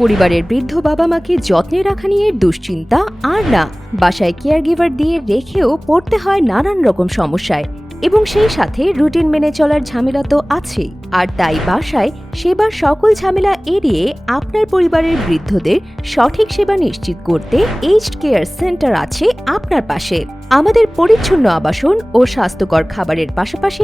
পরিবারের বৃদ্ধ বাবা মাকে যত্নে রাখা নিয়ে দুশ্চিন্তা আর না। বাসায় কেয়ার গিভার দিয়ে রেখেও পড়তে হয় নানান রকম সমস্যায়। এবং সেই সাথে রুটিন মেনে চলার ঝামেলা তো আছেই। আর তাই বাসায় সেবার সকল ঝামেলা এড়িয়ে আপনার পরিবারের বৃদ্ধদের সঠিক সেবা নিশ্চিত করতে এইজড কেয়ার সেন্টার আছে আপনার পাশে। আমাদের পরিচ্ছন্ন আবাসন ও স্বাস্থ্যকর খাবারের পাশাপাশি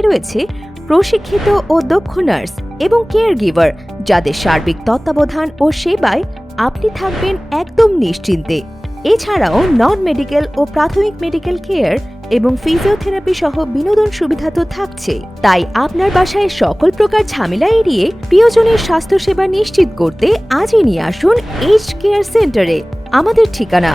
রয়েছে প্রশিক্ষিত ও দক্ষ নার্স। এবং কেয়ার গিভার যাদের সার্বিক তত্ত্বাবধান ও সেবায় আপনি থাকবেন একদম নিশ্চিন্তে। এছাড়াও নন মেডিকেল ও প্রাথমিক মেডিকেল কেয়ার এবং ফিজিওথেরাপি সহ বিনোদন সুবিধা তো থাকছে। তাই আপনার বাসায় সকল প্রকার ঝামেলা এড়িয়ে প্রিয়জনের স্বাস্থ্যসেবা নিশ্চিত করতে আজই নিয়ে আসুন এইচ কেয়ার সেন্টারে আমাদের ঠিকানা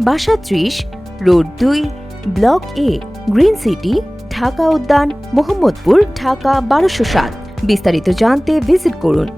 বাসা ত্রিশ, রোড দুই block A green city Dhaka উদ্যান, মোহাম্মদপুর, ঢাকা বারোশো সাত। বিস্তারিত জানতে ভিজিট করুন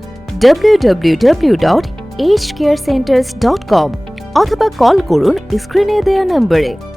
www.hcarecenters.com অথবা কল করুন স্ক্রিনে দেওয়া নম্বরে